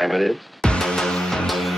Time it is?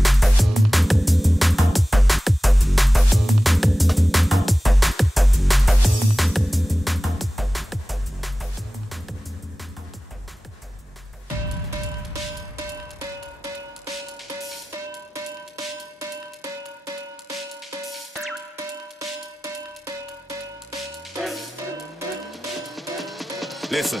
Listen,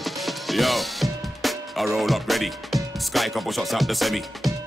yo, I roll up ready. Sky couple shots out the semi.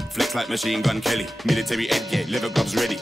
Flex like machine gun Kelly. Military head, yeah, liver gloves ready.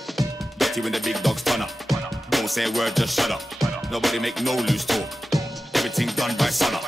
Dirty when the big dogs turn up. Don't say a word, just shut up. Nobody make no loose talk. Everything done by sunup.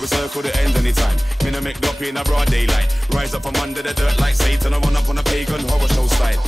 We circle the ends anytime. Me no make up in a broad daylight. Rise up from under the dirt like Satan. I run up on a pagan horror show style.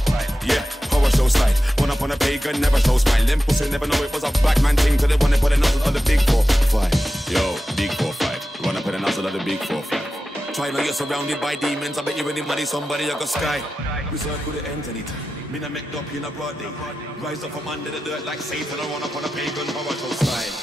Yeah, horror show style. Run up on a pagan, never show smile. Them pussy never know it was a black man thing. Till they wanna put a nozzle on the big four five. Yo, big four five. Run up put a nozzle of the big four five. Try now you're surrounded by demons. I bet you any money somebody you got sky. We circle the ends anytime. Me no make up in a broad day. Rise up from under the dirt like Satan. I run up on a pagan horror show style.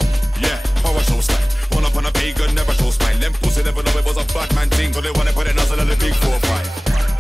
Yeah, power show style. Run up on a pagan, never show smile. Them pussy never know it was a bad man thing. Till they wanna put a nozzle of the big four five.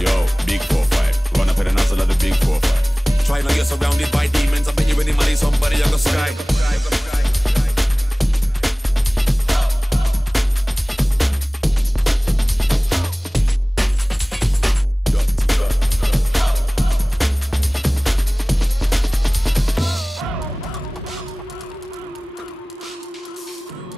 Yo, big four five. Run up with a nozzle of the big four five. Try now you're surrounded by demons. I bet you any money somebody you got sky.